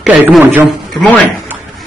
Okay, good morning, John. Good morning.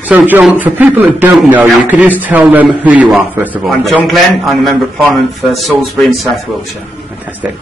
So, John, for people that don't know you, could you just tell them who you are, first of all? I'm please? John Glen. I'm a Member of Parliament for Salisbury and South Wiltshire. Fantastic.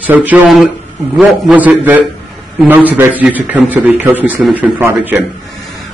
So, John, what was it that motivated you to come to the Coach Slim and private gym?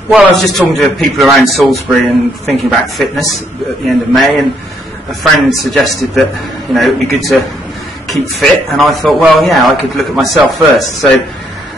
Well, I was just talking to people around Salisbury and thinking about fitness at the end of May, and a friend suggested that you know it would be good to keep fit, and I thought, well, yeah, I could look at myself first. So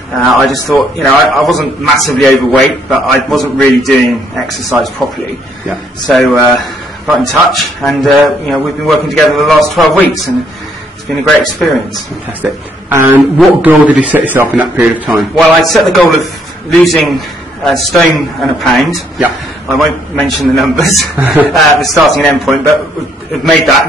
uh, I just thought, you know, I, I wasn't massively overweight, but I wasn't really doing exercise properly. Yeah. So uh, got in touch, and uh, you know, we've been working together the last 12 weeks, and it's been a great experience. Fantastic. And what goal did you set yourself in that period of time? Well, I set the goal of losing a stone and a pound. Yeah. I won't mention the numbers, uh, the starting and end point, but we've made that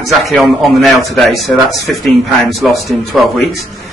exactly on, on the nail today. So that's 15 pounds lost in 12 weeks.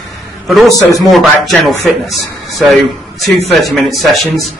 But also, it's more about general fitness. So two 30-minute sessions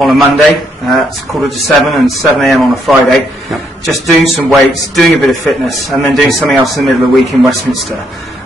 on a Monday, uh, it's quarter to seven, and 7 a.m. on a Friday. Yeah. Just doing some weights, doing a bit of fitness, and then doing something else in the middle of the week in Westminster,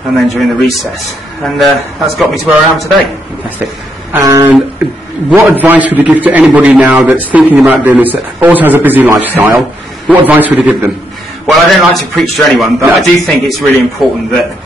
and then during the recess. And uh, that's got me to where I am today. Fantastic. And what advice would you give to anybody now that's thinking about doing this, that also has a busy lifestyle? What advice would you give them? Well, I don't like to preach to anyone, but No. I do think it's really important that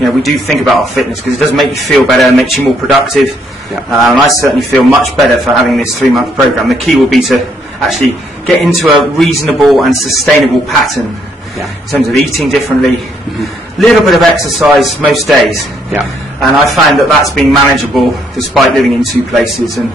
you know we do think about our fitness because it does make you feel better and makes you more productive. Yeah. Uh, and I certainly feel much better for having this three-month program. The key will be to actually get into a reasonable and sustainable pattern Yeah. in terms of eating differently, a little bit of exercise most days. Yeah. And I found that that's been manageable despite living in two places and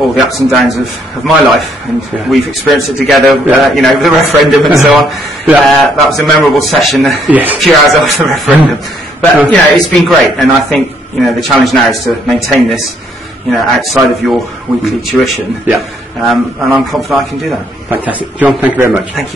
all the ups and downs of, of my life. And Yeah. we've experienced it together, Yeah. uh, you know, with the referendum and so on. Yeah. Uh, that was a memorable session a few hours after the referendum. But, you know, it's been great. And I think, you know, the challenge now is to maintain this, you know, outside of your weekly tuition. Yeah. Um, and I'm confident I can do that. Fantastic. John, thank you very much. Thank you.